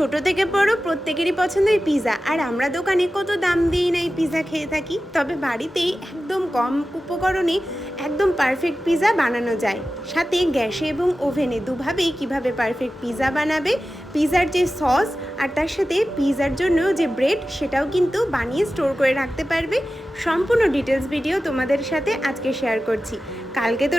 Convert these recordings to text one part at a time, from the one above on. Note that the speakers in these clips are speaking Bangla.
ছোট থেকে বড় প্রত্যেকেরই পছন্দ এই পিৎজা আর আমরা দোকানে কত দাম দিই না এই পিৎজা খেয়ে থাকি। তবে বাড়িতেই একদম কম উপকরণে একদম পারফেক্ট পিৎজা বানানো যায়। সাথে গ্যাসে এবং ওভেনে দুভাবেই কীভাবে পারফেক্ট পিৎজা বানাবে পিৎজার যে সস আর তার সাথে পিৎজার জন্য যে ব্রেড সেটাও কিন্তু বানিয়ে স্টোর করে রাখতে পারবে। সম্পূর্ণ ডিটেলস ভিডিও তোমাদের সাথে আজকে শেয়ার করছি। কালকে তো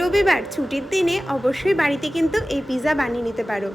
রবিবার, ছুটির দিনে অবশ্যই বাড়িতে কিন্তু এই পিৎজা বানিয়ে নিতে পারো।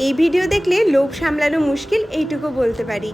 এই ভিডিও দেখলে লোভ সামলানো মুশকিল এইটুকু বলতে পারি।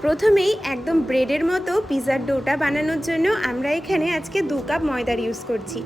প্রথমেই একদম ব্রেডের মতো পিৎজার ডোটা বানানোর জন্য আমরা এখানে আজকে দু কাপ ময়দার ইউজ করছি।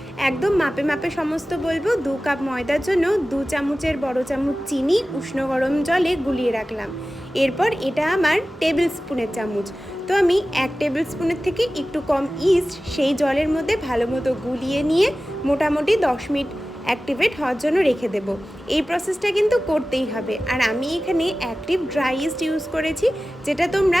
একদম মাপে মাপে সমস্ত বলব, দু কাপ ময়দার জন্য দু চামচের বড় চামচ চিনি উষ্ণ গরম জলে গুলিয়ে রাখলাম। এরপর এটা আমার টেবিল স্পুনের চামচ। তো আমি এক টেবিল স্পুনের থেকে একটু কম ইস্ট সেই জলের মধ্যে ভালো মতো গুলিয়ে নিয়ে মোটামুটি দশ মিনিট অ্যাক্টিভেট হওয়ার জন্য রেখে দেব। এই প্রসেসটা কিন্তু করতেই হবে। আর আমি এখানে অ্যাক্টিভ ড্রাই ইস্ট ইউজ করেছি, যেটা তোমরা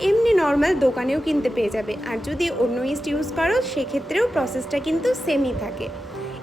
এমনি নর্মাল দোকানেও কিনতে পেয়ে যাবে। আর যদি অন্য ইস্ট ইউজ করো, সেক্ষেত্রেও প্রসেসটা কিন্তু সেমই থাকে।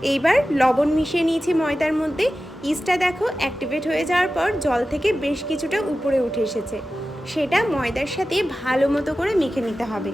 এইবার লবণ মিশিয়ে নিয়েছি ময়দার মধ্যে। ইস্টটা দেখো অ্যাক্টিভেট হয়ে যাওয়ার পর জল থেকে বেশ কিছুটা উপরে উঠে এসেছে। সেটা ময়দার সাথে ভালো মতো করে মেখে নিতে হবে।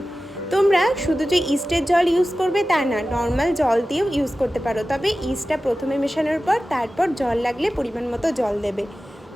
তোমরা শুধু যে ইস্টের জল ইউজ করবে তা না নর্মাল জল দিয়েও ইউজ করতে পারো। তবে ইস্টটা প্রথমে মেশানোর পর তারপর জল লাগলে পরিমাণ মতো জল দেবে।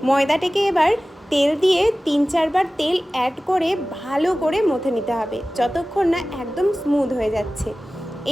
ময়দাটাকে এবার তেল দিয়ে তিন চারবার তেল অ্যাড করে ভালো করে মথে নিতে হবে, যতক্ষণ না একদম স্মুথ হয়ে যাচ্ছে।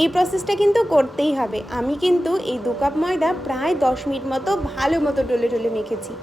এই প্রসেসটা কিন্তু করতেই হবে। আমি কিন্তু এই দু কাপ ময়দা প্রায় দশ মিনিট মতো ভালো মতো ডলে ডলে মেখেছি।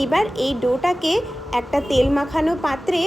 এইবার এই ডোটাকে একটা তেল মাখানো পাত্রে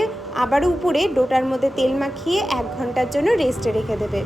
আবার উপরে ডোটার মধ্যে তেল মাখিয়ে এক ঘণ্টার জন্য রেস্টে রেখে দেবে।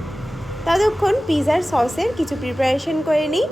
ততক্ষণ পিৎজার সসের কিছু প্রিপারেশন করে নিই।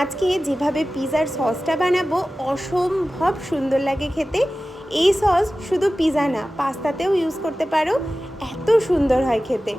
আজকে যেভাবে পিৎজার সসটা বানাবো, অসম্ভব সুন্দর লাগে খেতে। এই সস শুধু পিৎজা না, পাস্তাতেও ইউজ করতে পারো। এত সুন্দর হয় খেতে।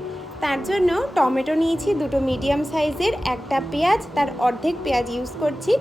তার জন্য টমেটো নিয়েছি দুটো মিডিয়াম সাইজের একটা পেঁয়াজ, তার অর্ধেক পেঁয়াজ ইউজ করছি।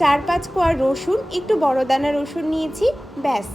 চার পাঁচ কোয়া রসুন, একটু বড় দানা রসুন নিয়েছি, ব্যাস।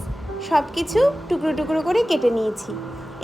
সব কিছু টুকরো টুকরো করে কেটে নিয়েছি।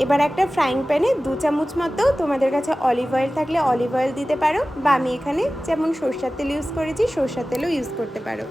এবার একটা ফ্রাইং প্যানে দু চামচ মতো তোমাদের কাছে অলিভ অয়েল থাকলে অলিভ অয়েল দিতে পারো বা আমি এখানে যেমন সরষার তেল ইউজ করেছি, সরষার তেলও ইউজ করতে পারো।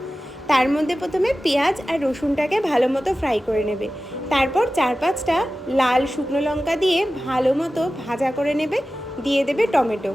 তার মধ্যে প্রথমে পেঁয়াজ আর রসুনটাকে ভালো মতো ফ্রাই করে নেবে। তারপর চার পাঁচটা লাল শুকনো লঙ্কা দিয়ে ভালো মতো ভাজা করে নেবে, দিয়ে দেবে টমেটো।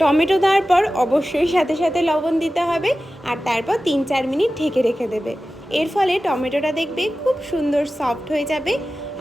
টমেটো দেওয়ার পর অবশ্যই সাথে সাথে লবণ দিতে হবে আর তারপর তিন চার মিনিট ঢেকে রেখে দেবে। এর ফলে টমেটোটা দেখবে খুব সুন্দর সফট হয়ে যাবে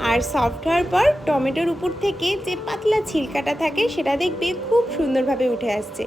আর সফট হওয়ার পর টমেটোর উপর থেকে যে পাতলা ছিলকাটা থাকে সেটা দেখবে খুব সুন্দরভাবে উঠে আসছে।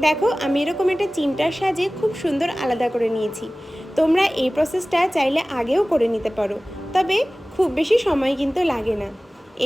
দেখো, আমি এরকম একটা চিমটার সাজে খুব সুন্দর আলাদা করে নিয়েছি। তোমরা এই প্রসেসটা চাইলে আগেও করে নিতে পারো। তবে খুব বেশি সময় কিন্তু লাগে না।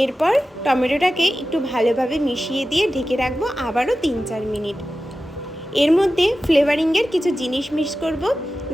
এরপর টমেটোটাকে একটু ভালোভাবে মিশিয়ে দিয়ে ঢেকে রাখব আবারও তিন চার মিনিট। এর মধ্যে ফ্লেভারিংয়ের কিছু জিনিস মিক্স করব।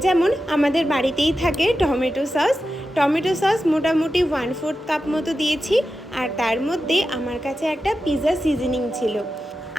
যেমন আমাদের বাড়িতেই থাকে টমেটো সস। টমেটো সস মোটামুটি ওয়ান ফোর্থ কাপ মতো দিয়েছি আর তার মধ্যে আমার কাছে একটা পিৎজা সিজনিং ছিল।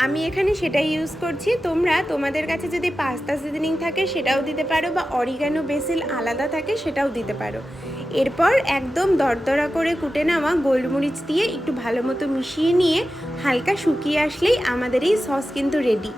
আমি এখানে সেটাই ইউজ করছি। তোমরা তোমাদের কাছে যদি পাস্তা সিজনিং থাকে সেটাও দিতে পারো বা অরিগানো বেসিল আলাদা থাকে সেটাও দিতে পারো। এরপর একদম দরদরা করে কুটে নেওয়া গোলমরিচ দিয়ে একটু ভালো মতো মিশিয়ে নিয়ে হালকা শুকিয়ে আসলেই আমাদের এই সস কিন্তু রেডি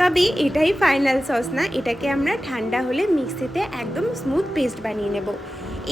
তবে এটাই ফাইনাল সস না, এটাকে আমরা ঠান্ডা হলে মিক্সিতে একদম স্মুথ পেস্ট বানিয়ে নেব।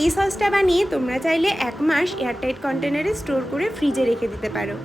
এই সসটা বানিয়ে তোমরা চাইলে এক মাস এয়ারটাইট কন্টেনারে স্টোর করে ফ্রিজে রেখে দিতে পারো।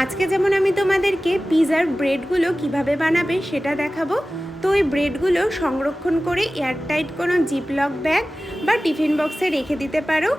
আজকে যেমন আমি তোমাদেরকে পিৎজার ব্রেডগুলো কীভাবে বানাবে সেটা দেখাবো তো ওই ব্রেডগুলো সংরক্ষণ করে এয়ারটাইট কোনো জিপলক ব্যাগ বা টিফিন বক্সে রেখে দিতে পারো।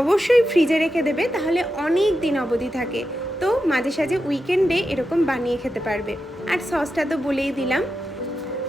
অবশ্যই ফ্রিজে রেখে দেবে, তাহলে অনেক দিন অবধি থাকে। তো মাঝে সাঝে উইকেন্ডে এরকম বানিয়ে খেতে পারবে। আর সসটা তো বলেই দিলাম।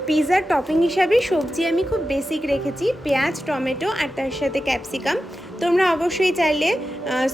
পিৎজার টপিং হিসাবে সবজি আমি খুব বেসিক রেখেছি, পেঁয়াজ, টমেটো আর তার সাথে ক্যাপসিকাম তোমরা অবশ্যই চাইলে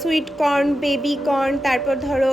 সুইট কর্ন বেবি কর্ন তারপর ধরো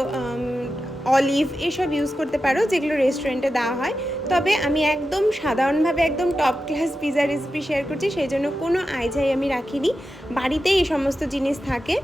অলিভ এসব ইউজ করতে পারো, যেগুলো রেস্টুরেন্টে দেওয়া হয়। তবে আমি একদম সাধারণভাবে একদম top class pizza recipe share করছি, সেই জন্য কোনো আইজাই আমি রাখিনি। বাড়িতেই এই সমস্ত জিনিস থাকে।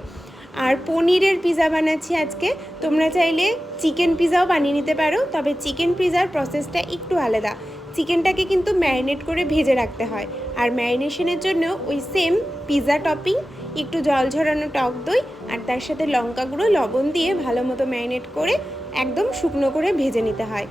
আর পনিরের পিজা বানাচ্ছি আজকে। তোমরা চাইলে চিকেন পিৎজাও বানিয়ে নিতে পারো, তবে চিকেন পিৎজার প্রসেসটা একটু আলাদা। চিকেনটাকে কিন্তু ম্যারিনেট করে ভেজে রাখতে হয়। আর ম্যারিনেশনের জন্য ওই সেম পিৎজা টপিং একটু জল ঝরানো টক দই আর তার সাথে লঙ্কা গুঁড়ো, লবণ দিয়ে ভালো মতো ম্যারিনেট করে একদম শুকনো করে ভেজে নিতে হয়।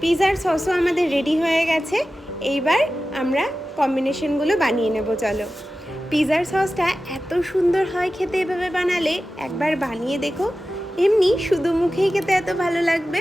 পিৎজার সসও আমাদের রেডি হয়ে গেছে। এইবার আমরা কম্বিনেশনগুলো বানিয়ে নেব, চলো। পিজার সসটা এত সুন্দর হয় খেতে এভাবে বানালে, একবার বানিয়ে দেখো। এমনি শুধু মুখেই খেতে এত ভালো লাগবে।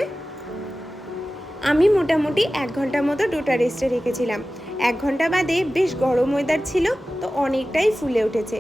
আমি মোটামুটি এক ঘণ্টা মতো ডোটা রেস্টে রেখেছিলাম। এক ঘণ্টা বাদে বেশ গরম ওয়েদার ছিল, তো অনেকটাই ফুলে উঠেছে।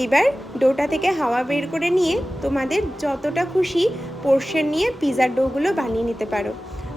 এইবার ডোটা থেকে হাওয়া বের করে নিয়ে তোমাদের যতটা খুশি পোর্শন নিয়ে পিজার ডোগুলো বানিয়ে নিতে পারো।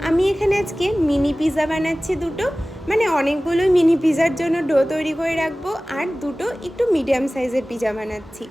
আমি এখানে আজকে মিনি পিজা বানাচ্ছি দুটো মানে অনেকগুলো মিনি পিজার জন্য ডো তৈরি করে রাখব আর দুটো একটু মিডিয়াম সাইজের পিজা বানাচ্ছি।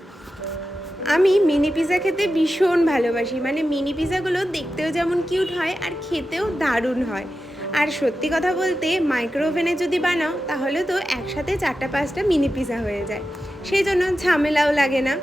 আমি মিনি পিজা খেতে ভীষণ ভালোবাসি মানে মিনি পিজাগুলো দেখতেও যেমন কিউট হয় আর খেতেও দারুণ হয়। আর সত্যি কথা বলতে মাইক্রো ওভেনে যদি বানাও, তাহলে তো একসাথে চারটা পাঁচটা মিনি পিজা হয়ে যায়। সেই জন্য ঝামেলাও লাগে না।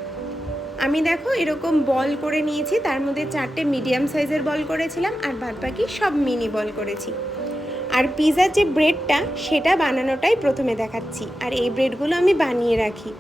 আমি দেখো এরকম বল করে নিয়েছি, তার মধ্যে চারটে মিডিয়াম সাইজের বল করেছিলাম, আর বাদ বাকি সব মিনি বল করেছি। আর পিজার যে ব্রেডটা সেটা বানানোটাই প্রথমে দেখাচ্ছি। আর এই ব্রেডগুলো আমি বানিয়ে রাখি।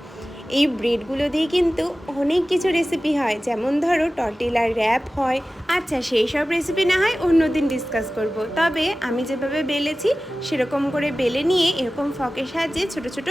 এই ব্রেডগুলো দিয়ে কিন্তু অনেক কিছু রেসিপি হয়। যেমন ধরো টর্টিলার র্যাপ হয়। আচ্ছা সেই সব রেসিপি না হয় অন্যদিন ডিসকাস করব। তবে আমি যেভাবে বেলেছি, সেরকম করে বেলে নিয়ে এরকম ফকের সাহায্যে ছোট ছোট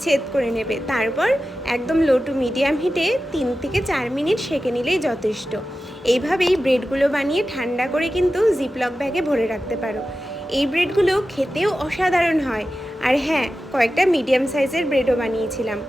ছেদ করে নেবে। তারপর একদম লো টু মিডিয়াম হিটে তিন থেকে চার মিনিট সেঁকে নিলেই যথেষ্ট। এইভাবেই ব্রেডগুলো বানিয়ে ঠান্ডা করে কিন্তু জিপলক ব্যাগে ভরে রাখতে পারো। এই ব্রেডগুলো খেতেও অসাধারণ হয়। আর হ্যাঁ কয়েকটা মিডিয়াম সাইজের ব্রেডও বানিয়েছিলাম।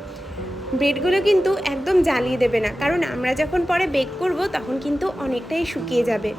ব্রেডগুলো কিন্তু একদম জ্বালিয়ে দেবে না। কারণ আমরা যখন পরে বেক করব, তখন কিন্তু অনেকটাই শুকিয়ে যাবে।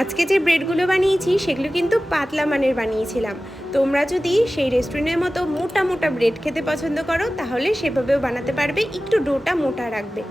আজকে যে ব্রেডগুলো বানিয়েছি, সেগুলো কিন্তু পাতলা মানের বানিয়েছিলাম। তোমরা যদি সেই রেস্টুরেন্টের মতো মোটা মোটা ব্রেড খেতে পছন্দ করো, তাহলে সেভাবেও বানাতে পারবে, একটু ডোটা মোটা রাখবে।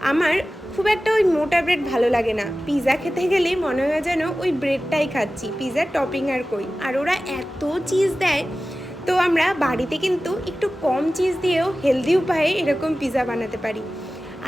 আমার খুব একটা ওই মোটা ব্রেড ভালো লাগে না। পিৎজা খেতে গেলে মনে হয় যেন ওই ব্রেডটাই খাচ্ছি পিৎজার টপিং আর কই। আর ওরা এত চিজ দেয় তো আমরা বাড়িতে কিন্তু একটু কম চিজ দিয়েও হেলদি উপায়ে এরকম পিৎজা বানাতে পারি।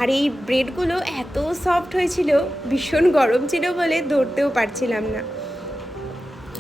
আর এই ব্রেডগুলো এত সফট হয়েছিল, ভীষণ গরম ছিল বলে ধরতেও পারছিলাম না।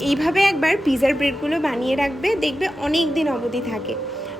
এইভাবে একবার পিৎজার ব্রেডগুলো বানিয়ে রাখবে, দেখবে অনেক দিন অবধি থাকে।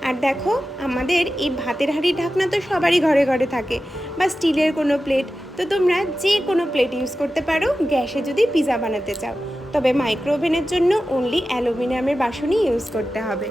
আর দেখো, আমাদের এই ভাতের হাঁড়ির ঢাকনা তো সবারই ঘরে ঘরে থাকে, বা স্টিলের কোনো প্লেট তো তোমরা যে কোনো প্লেট ইউজ করতে পারো, গ্যাসে যদি পিৎজা বানাতে চাও। তবে মাইক্রো ওভেনের জন্য অনলি অ্যালুমিনিয়ামের বাসনই ইউজ করতে হবে।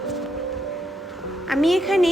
আমি এখানে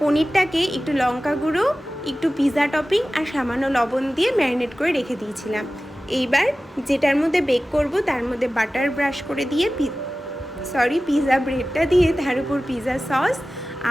পনিরটাকে একটু লঙ্কা গুঁড়ো, একটু পিৎজা টপিং আর সামান্য লবণ দিয়ে ম্যারিনেট করে রেখে দিয়েছিলাম। এইবার যেটার মধ্যে বেক করব তার মধ্যে বাটার ব্রাশ করে দিয়ে সরি পিৎজা ব্রেডটা দিয়ে তার উপর পিৎজা সস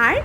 আর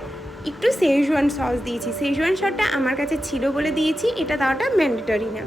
একটু সেজওয়ান সস দিয়েছি। সেজওয়ান সসটা আমার কাছে ছিল বলে দিয়েছি, এটা দেওয়াটা ম্যান্ডেটরি না।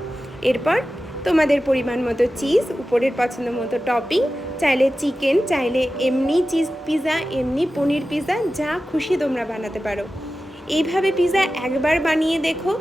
এরপর তোমাদের পরিমাণ মতো চিজ, উপরের পছন্দ মতো টপিং, চাইলে চিকেন, চাইলে এমনি চিজ পিৎজা এমনি পনির পিৎজা যা খুশি তোমরা বানাতে পারো। এইভাবে পিৎজা একবার বানিয়ে দেখো,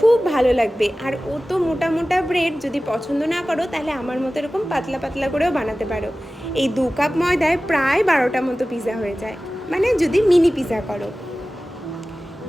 খুব ভালো লাগবে। আর ও তো মোটা মোটা ব্রেড, যদি পছন্দ না করো, তাহলে আমার মতো এরকম পাতলা পাতলা করেও বানাতে পারো। এই দু কাপ ময়দায় প্রায় বারোটা মতো পিৎজা হয়ে যায়। মানে যদি মিনি পিৎজা করো।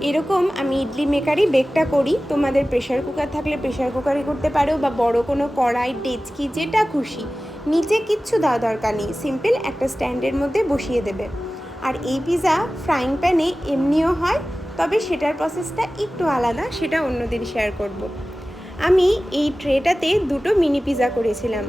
এরকম আমি ইডলি মেকারই বেকটা করি। তোমাদের প্রেশার কুকার থাকলে প্রেশার কুকারে করতে পারো বা বড় কোনো কড়াই, ডেচকি, যেটা খুশি। নিচে কিচ্ছু দেওয়া দরকার নেই। সিম্পল একটা স্ট্যান্ডের মধ্যে বসিয়ে দেবে। আর এই পিৎজা ফ্রাইং প্যানে এমনিও হয়, তবে সেটার প্রসেসটা একটু আলাদা, সেটা অন্যদিন শেয়ার করব। আমি এই ট্রেটাতে দুটো মিনি পিজা করেছিলাম।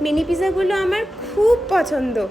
মিনি পিজাগুলো আমার খুব পছন্দ।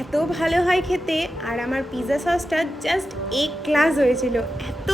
এত ভালো হয় খেতে আর আমার পিৎজা সসটা জাস্ট এক ক্লাস হয়েছিল। এত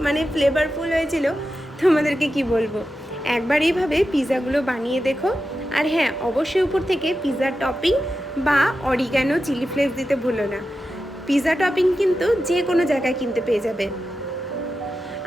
মানে ফ্লেভারফুল হয়েছিল, তোমাদেরকে কি বলব? একবার এইভাবে পিৎজাগুলো বানিয়ে দেখো। আর হ্যাঁ অবশ্যই উপর থেকে পিৎজার টপিং বা অরিগ্যানো চিলি ফ্লেক্স দিতে ভুলো না। পিৎজা টপিং কিন্তু যে কোনো জায়গায় কিনতে পেয়ে যাবে।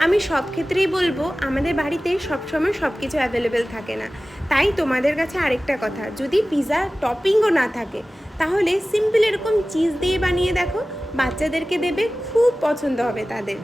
আমি সব ক্ষেত্রেই বলব, আমাদের বাড়িতে সবসময় সব কিছু অ্যাভেলেবেল থাকে না। তাই তোমাদের কাছে আরেকটা কথা, যদি পিৎজা টপিংও না থাকে তাহলে সিম্পল এরকম চিজ দিয়ে বানিয়ে দেখো, বাচ্চাদেরকে দেবে, খুব পছন্দ হবে তাদের।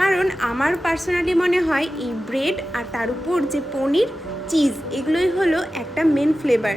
কারণ আমার পার্সোনালি মনে হয় এই ব্রেড আর তার উপর যে পনির চিজ এগুলোই হলো একটা মেন ফ্লেভার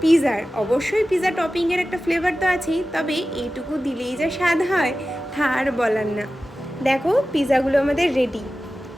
পিৎজার অবশ্যই পিৎজা টপিংয়ের একটা ফ্লেভার তো আছেই, তবে এইটুকু দিলেই যা স্বাদ হয় আর বলার না। দেখো পিৎজাগুলো আমাদের রেডি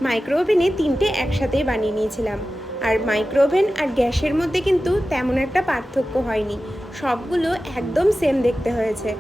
মাইক্রো ওভেনে তিনটে একসাথেই বানিয়ে নিয়েছিলাম। আর মাইক্রো ওভেন আর গ্যাসের মধ্যে কিন্তু তেমন একটা পার্থক্য হয়নি। সবগুলো একদম সেম দেখতে হয়েছে।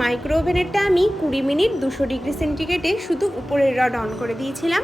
মাইক্রো ওভেনেরটা আমি কুড়ি মিনিট দুশো ডিগ্রি সেন্টিগ্রেডে শুধু উপরের রড অন করে দিয়েছিলাম।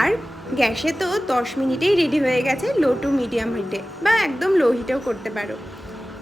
আর গ্যাসে তো দশ মিনিটেই রেডি হয়ে গেছে লো টু মিডিয়াম হিটে বা একদম লো হিটেও করতে পারো।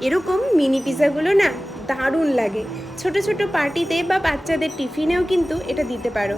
এরকম মিনি পিৎজাগুলো না দারুণ লাগে। ছোট ছোট পার্টিতে বা বাচ্চাদের টিফিনেও কিন্তু এটা দিতে পারো।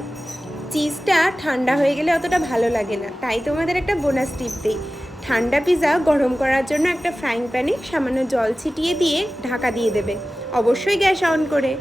চিজটা ঠান্ডা হয়ে গেলে অতটা ভালো লাগে না। তাই তোমাদের একটা বোনাস টিপ দিই। ঠান্ডা পিজা গরম করার জন্য একটা ফ্রাইং প্যানে সামান্য জল ছিটিয়ে দিয়ে ঢাকা দিয়ে দেবে। অবশ্যই গ্যাস অন করে।